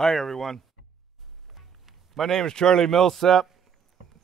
Hi, everyone. My name is Charlie Millsap.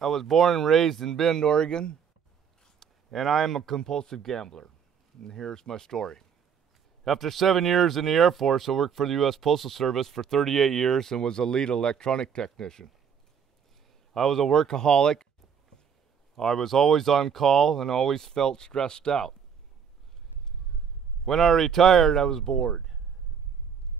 I was born and raised in Bend, Oregon, and I am a compulsive gambler. And here's my story. After seven years in the Air Force, I worked for the U.S. Postal Service for 38 years and was a lead electronic technician. I was a workaholic. I was always on call and always felt stressed out. When I retired, I was bored.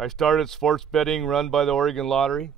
I started sports betting run by the Oregon Lottery.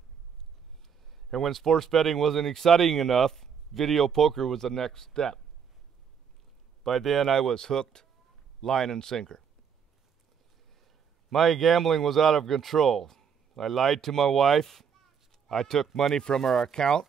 And when sports betting wasn't exciting enough, video poker was the next step. By then, I was hooked, line and sinker. My gambling was out of control. I lied to my wife. I took money from our account.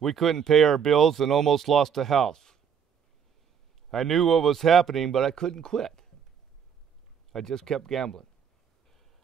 We couldn't pay our bills and almost lost a house. I knew what was happening, but I couldn't quit. I just kept gambling.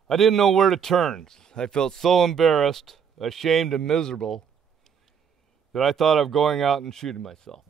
I didn't know where to turn. I felt so embarrassed, ashamed, and miserable that I thought of going out and shooting myself.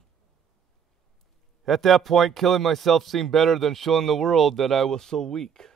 At that point, killing myself seemed better than showing the world that I was so weak.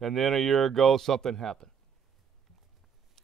And then a year ago, something happened.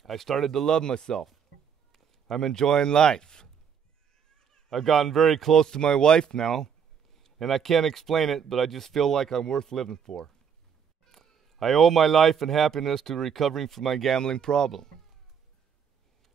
I started to love myself. I'm enjoying life. I've gotten very close to my wife now, and I can't explain it, but I just feel like I'm worth living for. I owe my life and happiness to recovering from my gambling problem.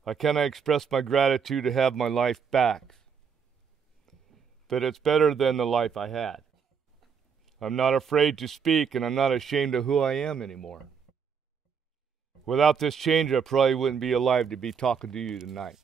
I cannot express my gratitude to have my life back. But it's better than the life I had. I'm not afraid to speak, and I'm not ashamed of who I am anymore. Without this change, I probably wouldn't be alive to be talking to you tonight.